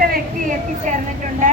വിശിഷ്ട വ്യക്തി എത്തിച്ചേർന്നിട്ടുണ്ട്.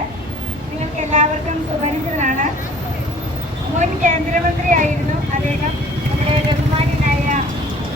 നിങ്ങൾക്ക് എല്ലാവർക്കും സുപരിചിതനാണ്. മുൻ കേന്ദ്രമന്ത്രിയായിരുന്നു അദ്ദേഹം. നമ്മുടെ ബഹുമാനായ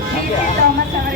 പി സി തോമസ് അവർ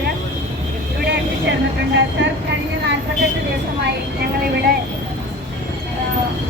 ഇവിടെ എത്തിച്ചേർന്നിട്ടുണ്ട്. സർ കഴിഞ്ഞ നാൽപ്പത്തെട്ട് ദിവസമായി ഞങ്ങളിവിടെ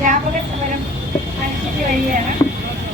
വ്യാപക സമരം അനുഷ്ഠിച്ചു വരികയാണ്.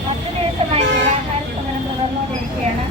പത്ത് ദിവസമായി നിരാഹാര സമരം തുടർന്നുകൊണ്ടിരിക്കുകയാണ്.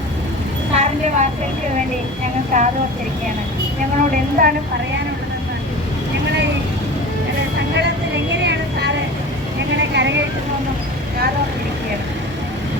സാറിന്റെ വാക്കുകൾക്ക് വേണ്ടി ഞങ്ങൾ കാതോർത്തിരിക്കുകയാണ് ഞങ്ങളോട് എന്താണ് പറയാനുള്ളതെന്ന് കരകയറ്റുന്നതെന്നും കാതോർത്തിരിക്കുകയാണ്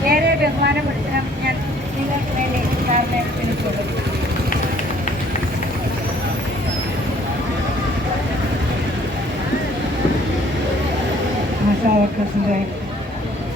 ഏറെ ബഹുമാനപ്പെടുത്തണം ഞാൻ നിങ്ങൾക്ക് വേണ്ടി സാറിനെ വിളിച്ചുകൊള്ളുന്നു ആശാ വർക്കേഴ്സിന്റെ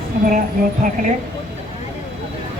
സമര യോദ്ധാക്കളെ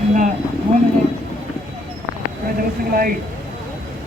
ഇന്ന് മൂന്ന് ദിവ- ദിവസങ്ങളായി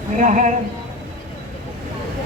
നിരാഹാരം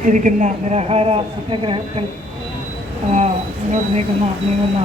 ഇരിക്കുന്ന നിരാഹാര സത്യാഗ്രഹത്തിൽ മുന്നോട്ട് നീക്കുന്ന നീങ്ങുന്ന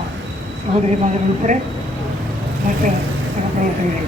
സഹോദരിമാരുൾപ്പെടെ മറ്റ് സഹപ്രവർത്തകരെ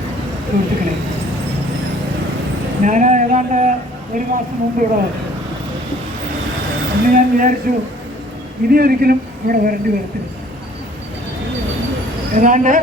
സുഹൃത്തുക്കളെ. ഞാൻ ഏതാണ്ട് ഒരു മാസം മുമ്പ് ഇവിടെ അന്ന് ഞാൻ വിചാരിച്ചു ഇനി ഒരിക്കലും ഇവിടെ വരേണ്ടി വരത്തില്ല. ഏതാണ്ട്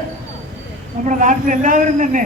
നമ്മുടെ നാട്ടിലെല്ലാവരും തന്നെ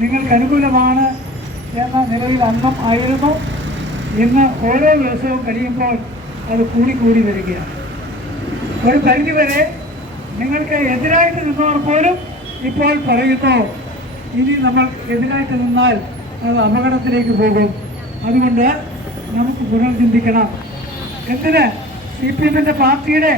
നിങ്ങൾക്ക് അനുകൂലമാണ് എന്ന നിലയിൽ അന്നം ആയിരുന്നു. ഇന്ന് ഓരോ ദിവസവും കഴിയുമ്പോൾ അത് കൂടിക്കൂടി വരികയാണ്. ഒരു പരിധിവരെ നിങ്ങൾക്ക് എതിരായിട്ട് നിന്നവർ പോലും ഇപ്പോൾ പറയുന്നു. ഇനി നമ്മൾ എതിരായിട്ട് നിന്നാൽ അത് അപകടത്തിലേക്ക് പോകും. അതുകൊണ്ട് നമുക്ക് പുനർചിന്തിക്കണം. എന്തിന് സി പി എമ്മിന്റെ പാർട്ടിയുടെ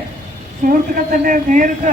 സുഹൃത്തുക്കൾ തന്നെ നേരിട്ട്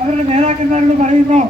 അവരുടെ നേതാക്കന്മാരോട് പറയുന്നു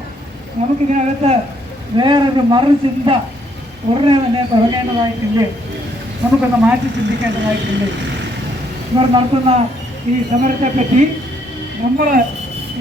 നമുക്കിതിനകത്ത് വേറൊരു മറുചിന്ത ഉടനെ തന്നെ തുടങ്ങേണ്ടതായിട്ടില്ലേ? നമുക്കൊന്ന് മാറ്റി ചിന്തിക്കേണ്ടതായിട്ടില്ലേ? ഇവർ നടത്തുന്ന ഈ സമരത്തെപ്പറ്റി നമ്മൾ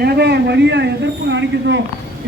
ഏതോ വലിയ എതിർപ്പ് കാണിക്കുന്നു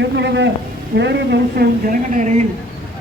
എന്നുള്ളത് ഓരോ ദിവസവും ജനങ്ങളുടെ ഇടയിൽ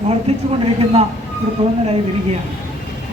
വർദ്ധിച്ചുകൊണ്ടിരിക്കുന്ന ഒരു തോന്നലായി വരികയാണ്.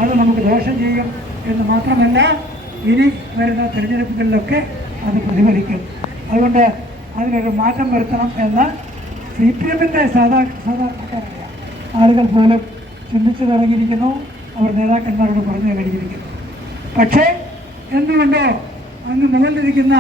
അത് നമുക്ക് ദോഷം ചെയ്യും എന്ന് മാത്രമല്ല ഇനി വരുന്ന തിരഞ്ഞെടുപ്പുകളിലൊക്കെ അത് പ്രതിഫലിക്കും. അതുകൊണ്ട് അതിനൊരു മാറ്റം വരുത്തണം എന്ന് സി പി എമ്മിന്റെ സാധാ സാധാരണക്കാരായ ആളുകൾ പോലും ചിന്തിച്ചു തുടങ്ങിയിരിക്കുന്നു. അവർ നേതാക്കന്മാരോട് പറഞ്ഞു കഴിഞ്ഞിരിക്കുന്നു. പക്ഷേ എന്തുകൊണ്ടോ അങ്ങ് മുകളിലിരിക്കുന്ന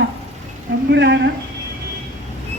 തമ്പുരാന്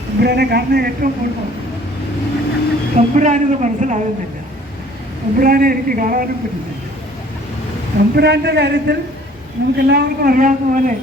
തമ്പുരാനെ കാണുന്ന ഏറ്റവും കൂടുതൽ തമ്പുരാനിത് മനസ്സിലാകുന്നില്ല. തമ്പുരാനെ എനിക്ക് കാണാനും പറ്റുന്നില്ല തമ്പുരാന്റെ കാര്യത്തിൽ നമുക്ക് എല്ലാവർക്കും അറിയാവുന്ന പോലെ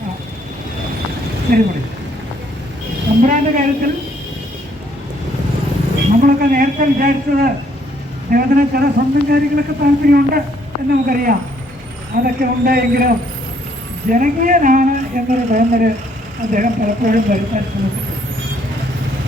ആ, ശരി തമ്പുരാന്റെ കാര്യത്തിൽ നമ്മളൊക്കെ നേരത്തെ വിചാരിച്ചത് അദ്ദേഹത്തിന് ചില സ്വന്തം കാര്യങ്ങളൊക്കെ താല്പര്യമുണ്ട് എന്ന് നമുക്കറിയാം. അതൊക്കെ ഉണ്ടായെങ്കിലും ജനകീയനാണ് എന്നൊരു തോന്നൽ അദ്ദേഹം പലപ്പോഴും വരുത്താൻ ശ്രമിച്ചിട്ടുണ്ട്.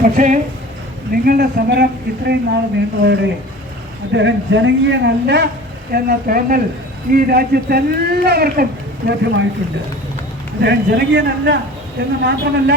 പക്ഷേ നിങ്ങളുടെ സമരം ഇത്രയും നാൾ നീണ്ടതോടെ അദ്ദേഹം ജനകീയനല്ല എന്ന തോന്നൽ ഈ രാജ്യത്തെല്ലാവർക്കും ബോധ്യമായിട്ടുണ്ട് അദ്ദേഹം ജനകീയനല്ല എന്ന് മാത്രമല്ല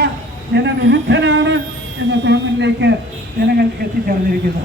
ജനവിരുദ്ധനാണ് എന്ന തോന്നലിലേക്ക് ജനങ്ങൾ എത്തിച്ചേർന്നിരിക്കുന്നു.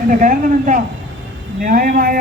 എന്റെ കാരണം എന്താ? ന്യായമായ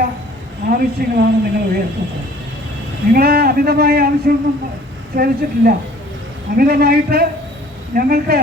ആവശ്യങ്ങളാണ് നിങ്ങൾ ഉയർത്തുന്നത്. നിങ്ങൾ അമിതമായ ആവശ്യമൊന്നും ചോദിച്ചിട്ടില്ല. അമിതമായിട്ട് ഞങ്ങൾക്ക്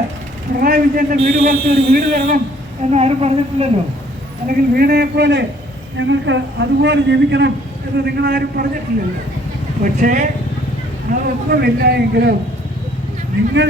പിണറായി വിജയന്റെ വീട് പോലത്തെ ഒരു വീട് തരണം എന്ന് ആരും പറഞ്ഞിട്ടില്ലല്ലോ. അല്ലെങ്കിൽ വീണയെ പോലെ ഞങ്ങൾക്ക് അതുപോലെ ജീവിക്കണം എന്ന് നിങ്ങളാരും പറഞ്ഞിട്ടില്ലല്ലോ. പക്ഷേ അതൊന്നുമില്ല എങ്കിലും നിങ്ങൾ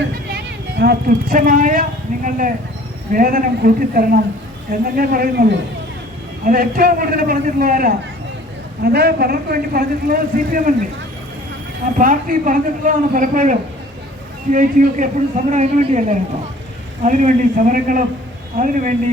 ആ തുച്ഛമായ നിങ്ങളുടെ വേതനം കൂട്ടിത്തരണം എന്നല്ലേ പറയുന്നുള്ളൂ. അത് ഏറ്റവും കൂടുതൽ പറഞ്ഞിട്ടുള്ളത് ആരാ? അത് വേണ്ടി പറഞ്ഞിട്ടുള്ളത് സി പി എം അല്ലേ? ആ പാർട്ടി പറഞ്ഞിട്ടുള്ളതാണ് പലപ്പോഴും. സി ഐ ടി ഒക്കെ എപ്പോഴും സമരം അതിനു വേണ്ടിയല്ല കേട്ടോ അതിനുവേണ്ടി സമരങ്ങളും അതിനുവേണ്ടി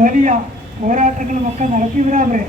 വലിയ പോരാട്ടങ്ങളും ഒക്കെ നടത്തിയവരാവരെ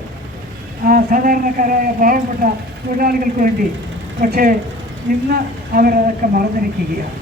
ആ സാധാരണക്കാരായ പാവപ്പെട്ട തൊഴിലാളികൾക്ക് വേണ്ടി. പക്ഷേ ഇന്ന് അവരതൊക്കെ മറന്നിരിക്കുകയാണ്.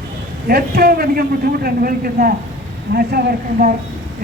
ഏറ്റവും അധികം ബുദ്ധിമുട്ട് അനുഭവിക്കുന്ന ആശാ വർക്കർമാർ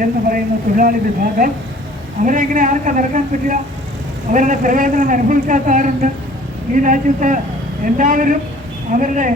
എന്ന് പറയുന്ന തൊഴിലാളി വിഭാഗം അവരെ ഇങ്ങനെ ആർക്കാ മറക്കാൻ പറ്റുക? അവരുടെ പ്രയോജനം അനുഭവിക്കാത്ത ആരുണ്ട്? ഈ രാജ്യത്ത് എല്ലാവരും അവരുടെ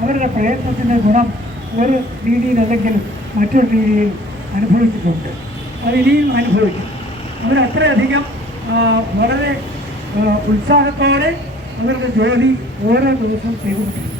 അവരുടെ പ്രയത്നത്തിന്റെ ഗുണം ഒരു രീതിയിൽ അല്ലെങ്കിൽ മറ്റൊരു രീതിയിൽ അനുഭവിച്ചിട്ടുണ്ട്. അത് ഇനിയും അനുഭവിക്കും. അവരത്രയധികം വളരെ ഉത്സാഹത്തോടെ അവരുടെ ജോലി ഓരോ ദിവസവും ചെയ്തുകൊണ്ടിരിക്കുക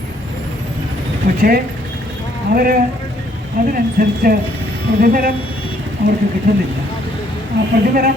പക്ഷേ അവർ അതിനനുസരിച്ച് പ്രതിഫലം അവർക്ക് കിട്ടുന്നില്ല. ആ പ്രതിഫലം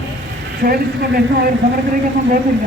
ചോദിച്ചുകൊണ്ട് എന്നും അവർ സമരത്തിലേക്കൊന്നും പോകുന്നില്ല.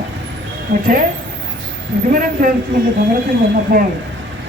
പക്ഷേ പ്രതിഫലം ചോദിച്ചുകൊണ്ട് സമരത്തിൽ വന്നപ്പോൾ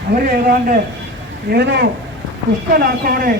അവർ ഏതാണ്ട് ഏതോ പുഷ്കലാക്കോടെ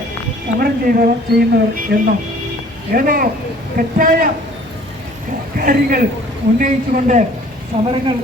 സമരം ചെയ്ത ചെയ്യുന്നവർ എന്നും ഏതോ തെറ്റായ കാര്യങ്ങൾ ഉന്നയിച്ചുകൊണ്ട് സമരങ്ങൾ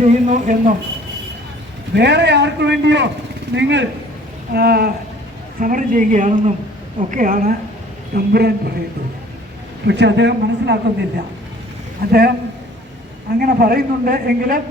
ചെയ്യുന്നു എന്നും. വേറെ ആർക്കു വേണ്ടിയോ നിങ്ങൾ സമരം ചെയ്യുകയാണെന്നും ഒക്കെയാണ് തമ്പുരാൻ പറയുന്നത്. പക്ഷെ അദ്ദേഹം മനസ്സിലാക്കുന്നില്ല. അദ്ദേഹം അങ്ങനെ പറയുന്നുണ്ട് എങ്കിലും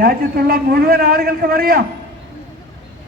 രാജ്യത്തുള്ള മുഴുവൻ ആളുകൾക്കും അറിയാം.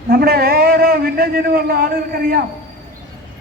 നമ്മുടെ ഓരോ വില്ലേജിലുമുള്ള ആളുകൾക്കറിയാം.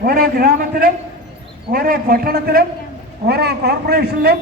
ഓരോ ഗ്രാമത്തിലും ഓരോ പട്ടണത്തിലും ഓരോ കോർപ്പറേഷനിലും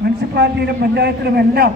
മുനിസിപ്പാലിറ്റിയിലും പഞ്ചായത്തിലും എല്ലാം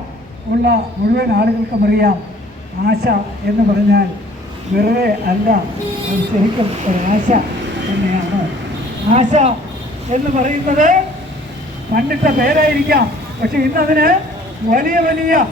ഉള്ള മുഴുവൻ ആളുകൾക്കും അറിയാം. ആശ എന്ന് പറഞ്ഞാൽ വെറുതെ അല്ല ശരിക്കും ആശ തന്നെയാണ്. ആശ എന്ന് പറയുന്നത് പണ്ടിട്ട പേരായിരിക്കാം. പക്ഷെ ഇന്നതിന് വലിയ വലിയ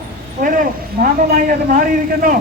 ഒരു നാമമായി അത് മാറിയിരിക്കുന്നു.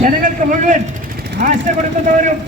ജനങ്ങൾക്ക് മുഴുവൻ ആശ കൊടുക്കുന്നവരും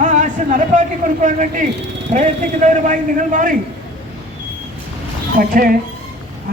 ആ ആശ നടപ്പാക്കി കൊടുക്കുവാൻ വേണ്ടി പ്രയത്നിക്കുന്നവരുമായി നിങ്ങൾ മാറി. പക്ഷേ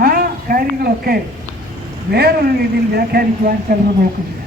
ആ കാര്യങ്ങളൊക്കെ വേറൊരു രീതിയിൽ വ്യാഖ്യാനിക്കുവാൻ ചിലർ നോക്കുന്നില്ല.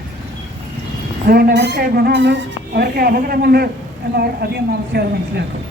അതുകൊണ്ട് അവർക്ക് ഗുണമുണ്ട് അവർക്ക് അപകടമുണ്ട് എന്നവർ അധികം താമസിയാതെ മനസ്സിലാക്കും.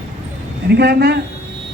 എനിക്ക് തന്നെ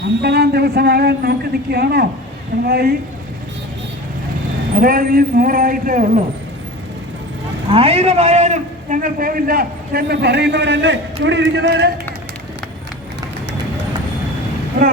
അമ്പതാം ദിവസമാകാൻ നോക്കി നിൽക്കുകയാണോ? പിണറായി അതോ ഈ നൂറായിട്ടേ ഉള്ളൂ. ആയിരമായാലും ഞങ്ങൾ പോവില്ല എന്ന് പറയുന്നവരല്ലേ ഇവിടെ ഇരിക്കുന്നവര്?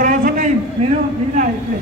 റോസമ്മയും മിനു മീനായില്ലേ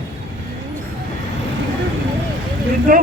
ബിന്ദു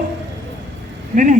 മിനി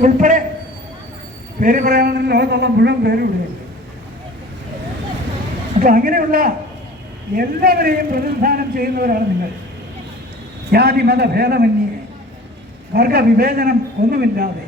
ഉൾപ്പെടെ പേര് പറയാണെങ്കിൽ ലോകത്തുള്ള മുഴുവൻ പേരും ഇവിടെയുണ്ട് അപ്പൊ അങ്ങനെയുള്ള എല്ലാവരെയും പ്രതിനിധാനം ചെയ്യുന്നവരാണ് നിങ്ങൾ. ജാതി മത ഭേദമന്യേ വർഗവിവേചനം ഒന്നുമില്ലാതെ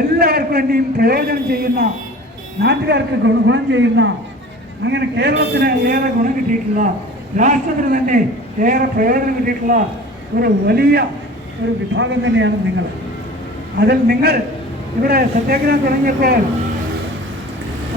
എല്ലാവർക്കും വേണ്ടിയും പ്രയോജനം ചെയ്യുന്ന നാട്ടുകാർക്ക് ഗുണം ചെയ്യുന്ന അങ്ങനെ കേരളത്തിന് ഏറെ ഗുണം കിട്ടിയിട്ടുള്ള രാഷ്ട്രത്തിന് തന്നെ ഏറെ പ്രയോജനം കിട്ടിയിട്ടുള്ള ഒരു വലിയ ഒരു വിഭാഗം തന്നെയാണ് നിങ്ങൾ. അതിൽ നിങ്ങൾ ഇവിടെ സത്യാഗ്രഹം തുടങ്ങിയപ്പോൾ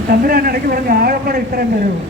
തമ്പുരാൻ ഇടയ്ക്ക് പറഞ്ഞ ആകെപ്പാടെ ഇത്രയും പേരുള്ളൂ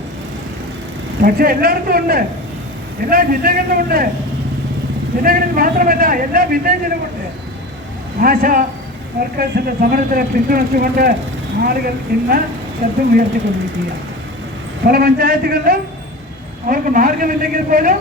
പക്ഷേ എല്ലായിടത്തും ഉണ്ട്. എല്ലാ ജില്ലകളിലും ഉണ്ട്. ജില്ലകളിൽ മാത്രമല്ല എല്ലാ വില്ലേജിലുമുണ്ട് ആശ വർക്കേഴ്സിന്റെ സമരത്തിനെ പിന്തുണച്ചുകൊണ്ട് ആളുകൾ ഇന്ന് ശബ്ദം ഉയർത്തിക്കൊണ്ടിരിക്കുകയാണ്. പല പഞ്ചായത്തുകളിലും അവർക്ക് മാർഗമില്ലെങ്കിൽ പോലും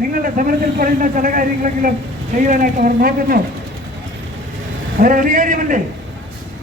നിങ്ങളുടെ സമരത്തിൽ പറയുന്ന ചില കാര്യങ്ങളെങ്കിലും ചെയ്യുവാനായിട്ട് അവർ നോക്കുന്നു. അവർ ഒരു കാര്യമല്ലേ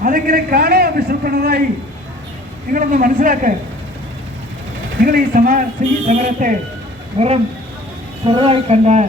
അതെങ്കിലും കാണോ മിസ്റ്റർ പിണറായി നിങ്ങളൊന്ന് മനസ്സിലാക്കുക നിങ്ങൾ ഈ സമ ഈ സമരത്തെ വെറും ചെറുതായി കണ്ടാൽ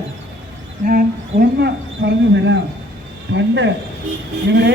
ഞാൻ ഒന്ന് പറഞ്ഞു തരാം. പണ്ട് ഇവിടെ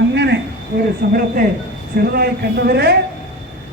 അങ്ങനെ ഒരു സമരത്തെ ചെറുതായി കണ്ടവര്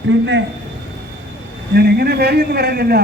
പിന്നെ ഞാൻ എങ്ങനെ കഴിയുമെന്ന് പറയുന്നില്ല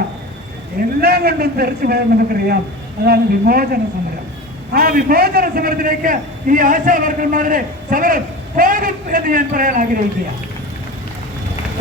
എല്ലാം കൊണ്ടും തെറിച്ചു പോയാൽ നമുക്കറിയാം അതാണ് വിമോചന സമരം. ആ വിമോചന സമരത്തിലേക്ക് ഈ ആശാവർക്കന്മാരുടെ സമരം പോകും എന്ന് ഞാൻ പറയാൻ ആഗ്രഹിക്കുക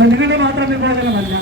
നിങ്ങളുടെ മാത്രം വിമോചനമല്ല.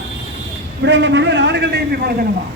ഇവിടെയുള്ള മുഴുവൻ ആളുകളുടെയും വിമോചനമാണ്.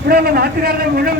ഇവിടെയുള്ള നാട്ടുകാരുടെ മുഴുവൻ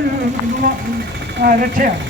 രക്ഷയാണ്.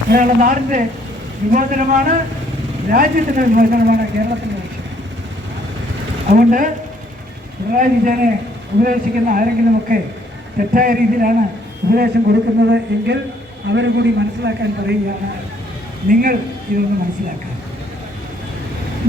ഇവിടെയുള്ള നാടിന്റെ വിമോചനമാണ് രാജ്യത്തിന്റെ വിമോചനമാണ് കേരളത്തിന്റെ രക്ഷ. അതുകൊണ്ട് പിണറായി വിജയനെ ഉപദേശിക്കുന്ന ആരെങ്കിലുമൊക്കെ തെറ്റായ രീതിയിലാണ് ഉപദേശം കൊടുക്കുന്നത് എങ്കിൽ അവരും കൂടി മനസ്സിലാക്കാൻ പറയുകയാണ് നിങ്ങൾ ഇതൊന്ന് മനസ്സിലാക്കാൻ.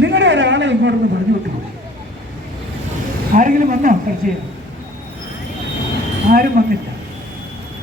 നിങ്ങളുടെ ഒരാളെ ഇങ്ങോട്ടൊന്ന് പറഞ്ഞു വിട്ടു. ആരെങ്കിലും വന്നോ ചർച്ച ചെയ്യാൻ ആരും വന്നില്ല.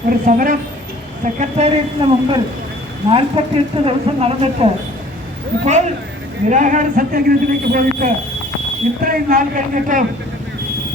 ഒരു സമരം സെക്രട്ടേറിയറ്റിന് മുമ്പിൽ നാൽപ്പത്തിയെട്ട് ദിവസം നടന്നിട്ട് ഇപ്പോൾ നിരാഹാര സത്യാഗ്രഹത്തിലേക്ക് പോയിട്ട് ഇത്രയും നാൾ കഴിഞ്ഞിട്ട്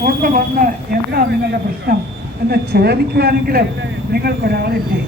ഒന്ന് വന്ന് എന്താ നിങ്ങളുടെ പ്രശ്നം എന്ന് ചോദിക്കുവാനെങ്കിലും നിങ്ങൾക്കൊരാളില്ലേ?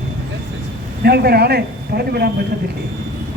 ഞങ്ങൾക്കൊരാളെ പറഞ്ഞു വിടാൻ പറ്റത്തില്ലേ?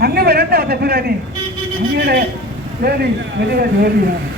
അങ്ങ് വരണ്ട തെപ്പുരാനി അങ്ങയുടെ ജോലി വലിയ ജോലിയാണ്.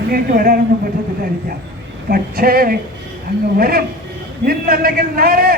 അങ്ങേക്ക് വരാനൊന്നും പറ്റത്തില്ലായിരിക്കാം. പക്ഷേ അങ്ങ് വരും. ഇന്നല്ലെങ്കിൽ നാളെ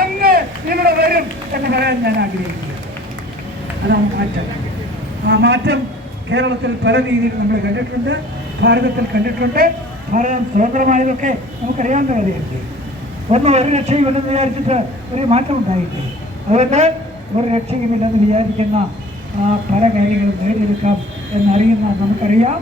അങ്ങ് ഇവിടെ വരും എന്ന് പറയാൻ ഞാൻ ആഗ്രഹിക്കുന്നു. അതാണ് മാറ്റം. ആ മാറ്റം കേരളത്തിൽ പല രീതിയിൽ നമ്മൾ കണ്ടിട്ടുണ്ട് ഭാരതത്തിൽ കണ്ടിട്ടുണ്ട്. ഭാരതം സ്വതന്ത്രമായതൊക്കെ നമുക്കറിയാവുന്ന കഥയല്ലേ ഒന്നും ഒരു രക്ഷയുമില്ലെന്ന് വിചാരിച്ചിട്ട് ഒരു മാറ്റം ഉണ്ടായില്ലേ അതുകൊണ്ട് ഒരു രക്ഷയുമില്ലെന്ന് വിചാരിക്കുന്ന പല കാര്യങ്ങളും നേടിയെടുക്കാം എന്നറിയുന്ന നമുക്കറിയാം.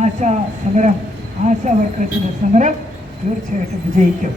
ആശാ സമരം ആശാ വർക്കേഴ്സിന്റെ സമരം. തീർച്ചയായിട്ടും വിജയിക്കും.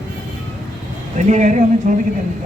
വലിയ കാര്യമൊന്നും ചോദിക്കുന്നില്ല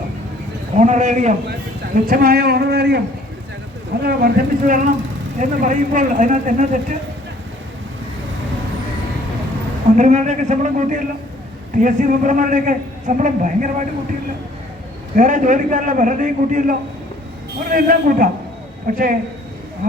ഓണറേറിയം തുച്ഛമായ ഓണറേറിയം അത് വർദ്ധിപ്പിച്ചു തരണം എന്ന് പറയുമ്പോൾ അതിനകത്ത് എന്നാ തെറ്റ്? മന്ത്രിമാരുടെയൊക്കെ ശമ്പളം കൂട്ടിയില്ല. പി എസ് സി മെമ്പർമാരുടെയൊക്കെ ശമ്പളം ഭയങ്കരമായിട്ട് കൂട്ടിയില്ല. വേറെ ജോലിക്കാരുടെ പലരുടെയും കൂട്ടിയില്ല. അവരുടെ എല്ലാം കൂട്ടാം. പക്ഷേ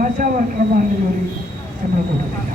ആശാ വർക്കർമാരുടെ ജോലി ശമ്പളം കൂട്ടത്തില്ല.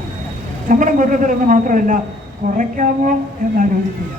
ശമ്പളം കൂട്ടത്തില്ലെന്ന് മാത്രമല്ല കുറയ്ക്കാമോ എന്ന് ആലോചിക്കില്ല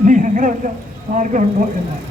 ഇനി അങ്ങനെ വല്ല മാർഗമുണ്ടോ എന്നാണ്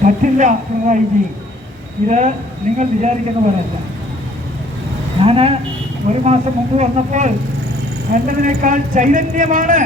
പറ്റില്ല പിണറായിജി ഇത് നിങ്ങൾ വിചാരിക്കുന്ന പോലെയല്ല. ഞാൻ ഒരു മാസം മുമ്പ് വന്നപ്പോൾ കണ്ടതിനേക്കാൾ ചൈതന്യമാണ്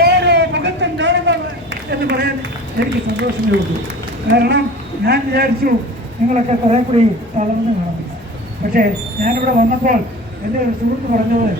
ഓരോ മുഖത്തും കാണുന്നത് എന്ന് പറയാൻ എനിക്ക് സന്തോഷം തോന്നുന്നു കാരണം ഞാൻ വിചാരിച്ചു നിങ്ങളൊക്കെ കുറെ കൂടി തളർന്നു കാണുന്നില്ല പക്ഷേ ഞാനിവിടെ വന്നപ്പോൾ എന്റെ ഒരു സുഹൃത്ത് പറഞ്ഞത്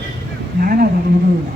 ഞാനത് തളർന്നതില്ല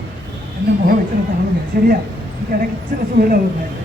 എന്റെ മുഖം ഇച്ചിരി കാണുന്നില്ല ശരിയാ എനിക്ക് ഇടയ്ക്ക് ഇച്ചിരി സുഖമില്ലാതുണ്ടായിരുന്നു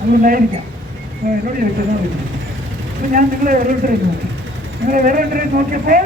അതുകൊണ്ടായിരിക്കാം. അപ്പോൾ എന്നോട് പറ്റി അപ്പോൾ ഞാൻ നിങ്ങളെ ഓരോരുത്തരെയും നോക്കി. നിങ്ങളെ ഓരോരുത്തരെയും നോക്കിയപ്പോൾ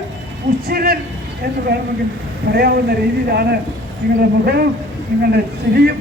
ഉച്ചിരൻ എന്ന് വേണമെങ്കിൽ പറയാവുന്ന രീതിയിലാണ് നിങ്ങളുടെ മുഖവും നിങ്ങളുടെ ചിരിയും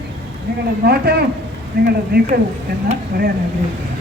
നിങ്ങളുടെ നോട്ടവും നിങ്ങളുടെ നീക്കവും എന്ന് പറയാൻ ആഗ്രഹിക്കുന്നു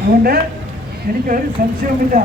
അതുകൊണ്ട് എനിക്കൊരു സംശയവുമില്ല.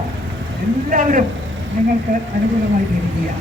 എല്ലാവരും നിങ്ങൾക്ക് അനുകൂലമായിട്ട് ഇരിക്കുക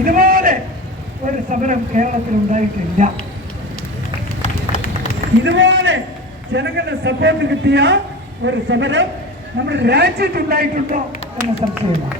ഇതുപോലെ ഒരു സമരം കേരളത്തിൽ ഉണ്ടായിട്ടില്ല. ഇതുപോലെ ജനങ്ങളുടെ സപ്പോർട്ട് കിട്ടിയ ഒരു സമരം നമ്മുടെ രാജ്യത്തുണ്ടായിട്ടുണ്ടോ എന്ന സംശയമാണ്.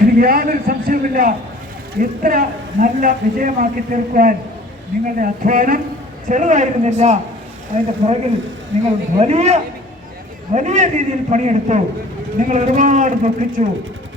എനിക്ക് യാതൊരു സംശയവുമില്ല. ഇത്ര നല്ല വിജയമാക്കി തീർക്കുവാൻ നിങ്ങളുടെ അധ്വാനം ചെറുതായിരുന്നില്ല. അതിന്റെ പുറകിൽ നിങ്ങൾ വലിയ വലിയ രീതിയിൽ പണിയെടുത്തു. നിങ്ങൾ ഒരുപാട് ദുഃഖിച്ചു.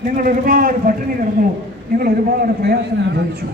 നിങ്ങൾ ഒരുപാട് പട്ടിണി കിടന്നു. നിങ്ങൾ ഒരുപാട് പ്രയാസം അനുഭവിച്ചു.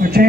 പക്ഷേ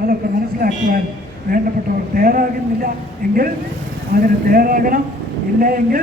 അതൊക്കെ മനസ്സിലാക്കുവാൻ വേണ്ടപ്പെട്ടവർ തയ്യാറാകുന്നില്ല എങ്കിൽ അതിന് തയ്യാറാകണം. ഇല്ല എങ്കിൽ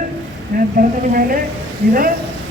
ഞാൻ പറഞ്ഞതുപോലെ ഇത്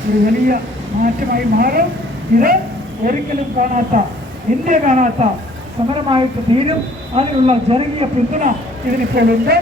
ഒരു വലിയ മാറ്റമായി മാറും. ഇത് ഒരിക്കലും കാണാത്ത ഇന്ത്യ കാണാത്ത സമരമായിട്ട് തീരും. അതിനുള്ള ജനകീയ പിന്തുണ ഇതിനിപ്പോൾ ഉണ്ട്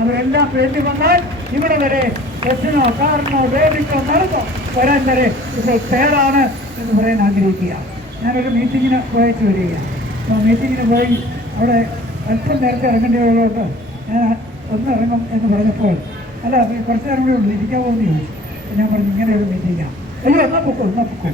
അവരെല്ലാം വേണ്ടി വന്നാൽ ഇവിടെ വരെ ബസ്സിനോ കാറിനോ വേദിക്കോ നടന്നോ വരാൻ വരെ ഇപ്പോൾ തയ്യാറാണ് എന്ന് പറയാൻ ആഗ്രഹിക്കുക. ഞാനൊരു മീറ്റിങ്ങിന് പോയിട്ട് വരികയാണ്. അപ്പോൾ മീറ്റിങ്ങിന് പോയി അവിടെ അല്പം നേരത്തെ ഇറങ്ങേണ്ടി ഇറങ്ങേണ്ടതുകൊണ്ട് ഞാൻ ഒന്ന് ഇറങ്ങും എന്ന് പറഞ്ഞപ്പോൾ അല്ല കുറച്ച് നേരം കൂടി ഉണ്ട് ഇരിക്കാൻ എന്ന് ചോദിച്ചു. ഞാൻ പറഞ്ഞു ഇങ്ങനെ ഒരു മീറ്റിങ്ങാണ് അയ്യോ എന്നാ പൊക്കോ എന്നാ പൊക്കോ.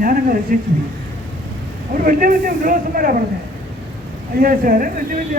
ഞാനങ്ങ് രക്ഷിച്ചു. പോയി അവർ വലിയ വലിയ ഉദ്യോഗസ്ഥന്മാരാണ് പറഞ്ഞത് ഐ എസ് വലിയ വലിയ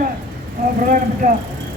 പ്രധാനപ്പെട്ട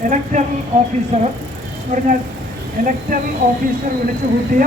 ഇലക്ടറൽ ഓഫീസർ എന്ന് പറഞ്ഞാൽ ഇലക്ടറൽ ഓഫീസർ വിളിച്ചു കൂട്ടിയ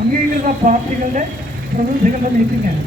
അംഗീകൃത പാർട്ടികളുടെ പ്രതിനിധികളുടെ മീറ്റിംഗാണ്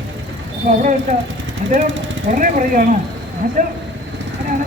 അപ്പോൾ അവിടെ വെച്ച അദ്ദേഹം ഉടനെ പറയുകയാണോ അത്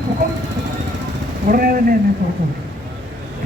പൊക്കം ഉടനെ തന്നെ എന്നെ പുറത്തു വിട്ടു.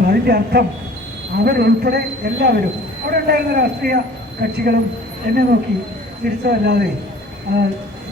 അതിന്റെ അർത്ഥം അവരുൾപ്പെടെ എല്ലാവരും അവിടെ ഉണ്ടായിരുന്ന രാഷ്ട്രീയ കക്ഷികളും എന്നെ നോക്കി തിരിച്ചതല്ലാതെ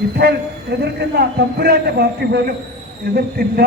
ഇപ്പോൾ എതിർക്കുന്ന തമ്പുരാന്റെ പാർട്ടി പോലും എതിർത്തില്ല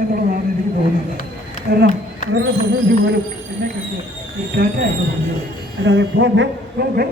എന്നുള്ളതാണ് എനിക്ക് തോന്നുന്നത്. കാരണം അവരുടെ പ്രതിനിധി പോലും എന്നെ കണ്ട് ഈ എന്ന് പറഞ്ഞത് അല്ലാതെ പോ പോ പോ പോ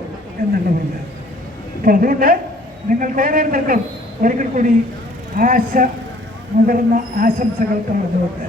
എന്നുള്ളതല്ല. അപ്പം അതുകൊണ്ട് നിങ്ങൾക്ക് ഓരോരുത്തർക്കും ഒരിക്കൽ കൂടി ആശ മുതിർന്ന ആശംസകൾ തന്നുകൊണ്ട്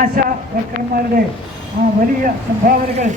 ആശാ വർക്കർമാരുടെ ആ വലിയ സംഭാവനകൾ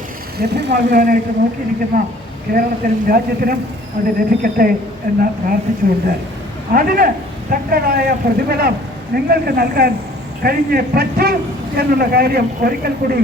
ലഭ്യമാകുവാനായിട്ട് നോക്കിയിരിക്കുന്ന കേരളത്തിനും രാജ്യത്തിനും അത് ലഭിക്കട്ടെ എന്ന് പ്രാർത്ഥിച്ചുകൊണ്ട് അതിന് തക്കതായ പ്രതിഫലം നിങ്ങൾക്ക് നൽകാൻ കഴിഞ്ഞേ പറ്റൂ എന്നുള്ള കാര്യം ഒരിക്കൽ കൂടി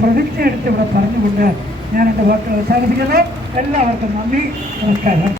പ്രതിജ്ഞയെടുത്ത് ഇവിടെ പറഞ്ഞുകൊണ്ട് ഞാൻ എന്റെ വാക്കുകൾ അവസാനിപ്പിക്കുന്നു. എല്ലാവർക്കും നന്ദി നമസ്കാരം.